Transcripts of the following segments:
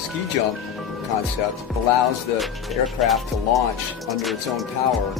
ski jump concept allows the aircraft to launch under its own power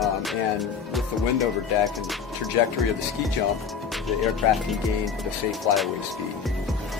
um, and with the wind over deck and trajectory of the ski jump, the aircraft can gain the safe flyaway speed.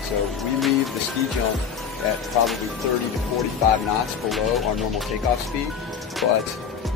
So we leave the ski jump at probably 30 to 45 knots below our normal takeoff speed, but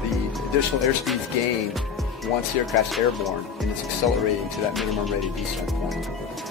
the additional airspeed is gained once the aircraft's airborne and it's accelerating to that minimum rated descent point.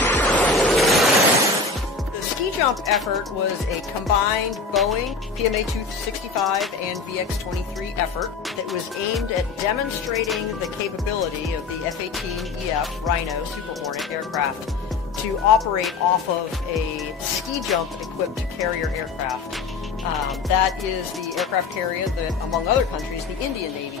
Jump effort was a combined Boeing PMA 265 and VX 23 effort that was aimed at demonstrating the capability of the F 18EF Rhino Super Hornet aircraft to operate off of a ski jump equipped carrier aircraft. Um, that is the aircraft carrier that, among other countries, the Indian Navy